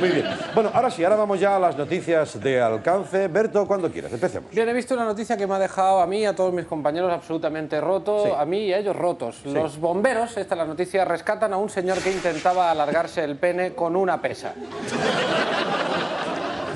Muy bien. Bueno, ahora sí, ahora vamos ya a las noticias de alcance. Berto, cuando quieras, empecemos. Bien, he visto una noticia que me ha dejado a mí y a todos mis compañeros absolutamente roto, Sí. a mí y a ellos rotos. Los bomberos, esta es la noticia, rescatan a un señor que intentaba alargarse el pene con una pesa.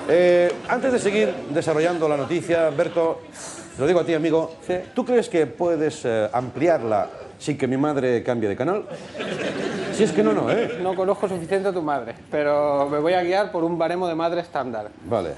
Eh, antes de seguir desarrollando la noticia, Berto, te lo digo a ti, amigo. ¿tú crees que puedes eh, ampliarla sin que mi madre cambie de canal? Si es que no, no, ¿eh? No conozco suficiente a tu madre, pero me voy a guiar por un baremo de madre estándar. Vale.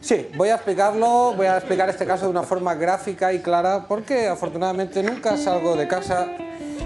Sí, voy a explicarlo, voy a explicar este caso de una forma gráfica y clara, porque afortunadamente nunca salgo de casa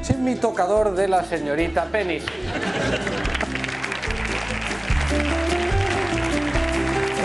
sin mi tocador de la señorita Penis.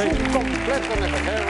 Un completo neceser,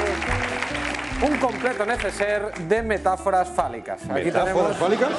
un completo neceser de metáforas fálicas. Aquí ¿Metáforas tenemos, fálicas?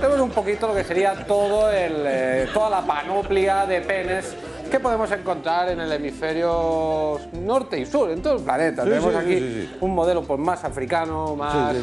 Tenemos un poquito lo que sería todo el, eh, toda la panoplia de penes que podemos encontrar en el hemisferio norte y sur, en todo el planeta. Sí, tenemos sí, aquí sí, un modelo pues, más africano, más,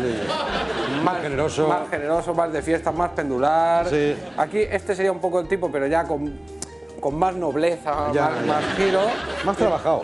más generoso. más generoso, más de fiestas, más pendular. Aquí este sería un poco el tipo, pero ya con, con más nobleza, Ya, más, ya. más giro. Más trabajado.